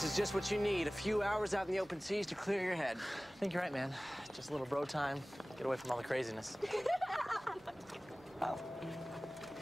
This is just what you need. A few hours out in the open seas to clear your head. I think you're right, man. Just a little bro time. Get away from all the craziness. oh.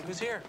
Who's here?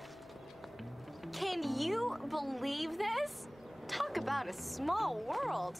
Can you believe this? Talk about a small world.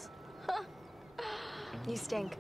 you stink.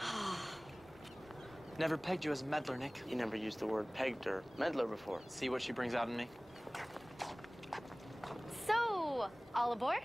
Never pegged you as a meddler, Nick. You never used the word pegged or meddler before. See what she brings out in me? So, all aboard?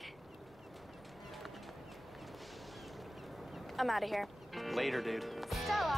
I'm out of here. Later, dude. Stella!